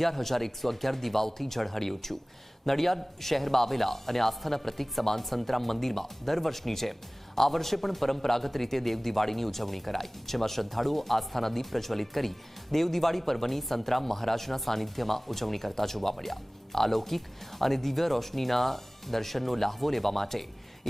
અગિયાર હજાર એકસો અગિયાર દીવાઓથી ઝળહળી ઉઠ્યું. નડિયાદ શહેરમાં આવેલા અને આસ્થાના પ્રતીક સમાન સંતરામ મંદિરમાં દર વર્ષની જેમ આ વર્ષે પણ પરંપરાગત રીતે દેવ દિવાળીની ઉજવણી કરાઈ, જેમાં શ્રદ્ધાળુઓ આસ્થાના દીપ પ્રજ્વલિત કરી દેવ દિવાળી પર્વની સંતરામ મહારાજના સાનિધ્યમાં ઉજવણી કરતા જોવા મળ્યા. અલૌકિક અને દિવ્ય રોશનીના દર્શનનો લાહવો લેવા માટે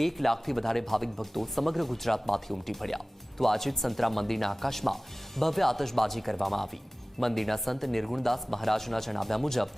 એક લાખથી વધારે ભાવિક ભક્તો સમગ્ર ગુજરાતમાંથી ઉમટી પડ્યા. તો આજે જ સંતરામ મંદિરના આકાશમાં ભવ્ય આતશબાજી કરવામાં આવી. મંદિરના સંત નિર્ગુણદાસ મહારાજના જણાવ્યા મુજબ,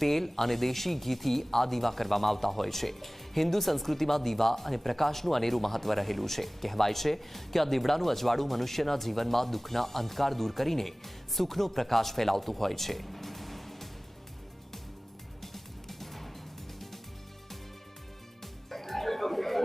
તેલ અને દેશી ઘીથી આ દીવા કરવામાં આવતા હોય છે. હિન્દુ સંસ્કૃતિમાં દીવા અને પ્રકાશનું અનેરું મહત્વ રહેલું છે. કહેવાય છે કે આ દીવડાનું અજવાળું મનુષ્યના જીવનમાં દુઃખના અંધકાર દૂર કરીને સુખનો પ્રકાશ ફેલાવતું હોય છે.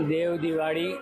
દેવ દિવાળી,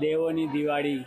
દેવોની દિવાળી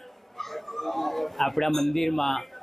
આપણા મંદિરમાં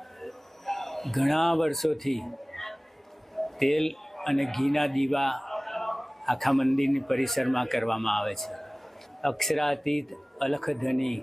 ઘણા વર્ષોથી તેલ અને ઘીના દીવા આખા મંદિરની પરિસરમાં કરવામાં આવે છે. અક્ષરાતીત અલખધની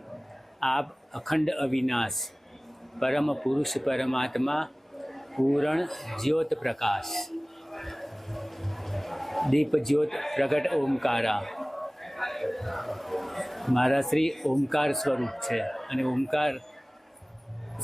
આપ અખંડ અવિનાશ, પરમ પુરુષ પરમાત્મા, પૂરણ જ્યોત પ્રકાશ. દીપ જ્યોત પ્રગટ ઓમકારા. મારા શ્રી ઓમકાર સ્વરૂપ છે અને ઓમકાર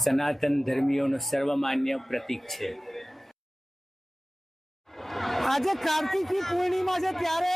સનાતન ધર્મીઓનું સર્વમાન્ય પ્રતીક છે. આજે કાર્તિકી પૂર્ણિમા છે ત્યારે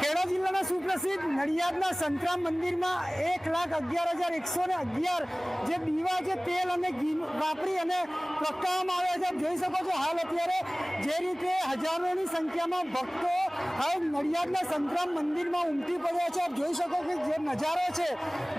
ખેડા જિલ્લાના સુપ્રસિદ્ધ નડિયાદના સંતરામ મંદિરમાં એક લાખ અગિયાર હજાર એકસો ને અગિયાર જે દીવા છે, તેલ અને ઘી વાપરી અને પ્રગટાવવામાં આવ્યા છે. જોઈ શકો છો હાલ અત્યારે જે રીતે હજારોની સંખ્યામાં ભક્તો હાલ નડિયાદના સંતરામ મંદિરમાં ઉમટી પડ્યા છે. આપ જોઈ શકો કે જે નજારો છે,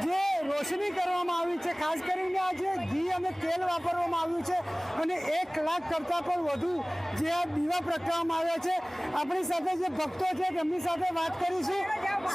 જે રોશની કરવામાં આવી છે. ખાસ કરીને આ જે ઘી અને તેલ વાપરવામાં આવ્યું છે અને એક લાખ કરતાં પણ વધુ જે આ દીવા પ્રગટાવવામાં આવ્યા છે. આપણી સાથે જે ભક્તો છે, તેમની સાથે વાત કરીશું.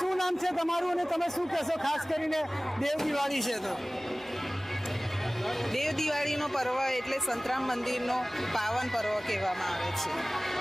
શું નામ છે તમારું અને તમે શું કહેશો? ખાસ કરીને દેવ દિવાળી છે તો. દેવ દિવાળીનો પર્વ એટલે સંતરામ મંદિરનો પાવન પર્વ કહેવામાં આવે છે.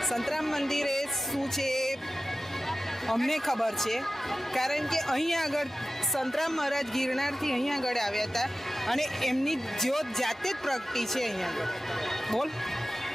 સંતરામ મંદિર એ શું છે અમને ખબર છે. કારણ કે અહીંયા આગળ સંતરામ મહારાજ ગિરનારથી અહીંયા આગળ આવ્યા હતા અને એમની જ્યોત જાતે જ પ્રગટી છે અહીંયા આગળ. બોલ.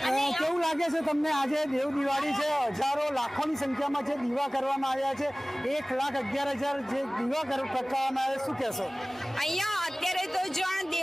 કેવું લાગે છે તમને આજે દેવ દિવાળી છે? હજારો, લાખોની સંખ્યામાં જે દીવા કરવામાં આવ્યા છે. એક લાખ અગિયાર હજાર જે દીવા કરવામાં આવે શું કહેશો? અહીંયા અત્યારે તો જો આ દેવો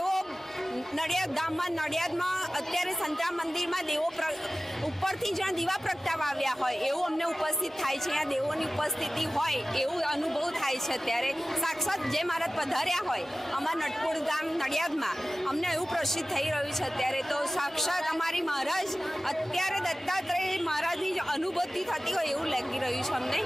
નડિયાદ ગામમાં, નડિયાદમાં અત્યારે સંતરામ મંદિરમાં દેવો પ્ર- ઉપરથી જ્યાં દીવા પ્રગટાવવા આવ્યા હોય, એવું અમને ઉપસ્થિત થાય છે. ત્યાં દેવોની ઉપસ્થિતિ હોય, એવું અનુભવ થાય છે અત્યારે. સાક્ષાત જે મહારાજ પધાર્યા હોય, અમારા નટપુર ગામ, નડિયાદમાં, અમને એવું પ્રસિદ્ધ થઈ રહ્યું છે અત્યારે. તો સાક્ષાત અમારી મહારાજ, અત્યારે દત્તાત્રેય મહારાજની અનુભૂતિ થતી હોય એવું લાગી રહ્યું છે અમને.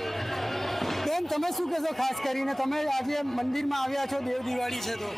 બેન તમે શું કહેશો? ખાસ કરીને તમે આજે મંદિરમાં આવ્યા છો દેવ દિવાળી છે તો.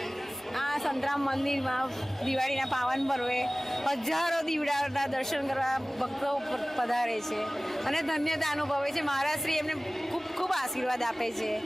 આ સંતરામ મંદિરમાં દિવાળીના પાવન પર્વે હજારો દીવડાના દર્શન કરવા ભક્તો પધારે છે. અને ધન્યતા અનુભવે છે. મહારાજશ્રી એમને ખૂબ ખૂબ આશીર્વાદ આપે છે.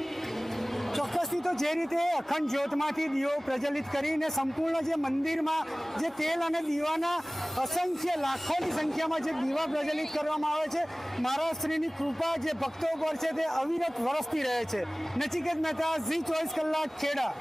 ચોક્કસથી તો જે રીતે અખંડ જ્યોતમાંથી દીવો પ્રજ્વલિત કરીને સંપૂર્ણ જે મંદિરમાં જે તેલ અને દીવાના અસંખ્ય લાખોની સંખ્યામાં જે દીવા પ્રજ્વલિત કરવામાં આવે છે મહારાષ્ટ્રીની કૃપા જે ભક્તો પર છે તે અવિરત વરસતી રહે છે. નચિકેત મહેતા, ઝી ચોવીસ કલાક ખેડા.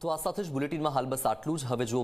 તો આ સાથે જ બુલેટિનમાં હાલ બસ આટલું જ. હવે જો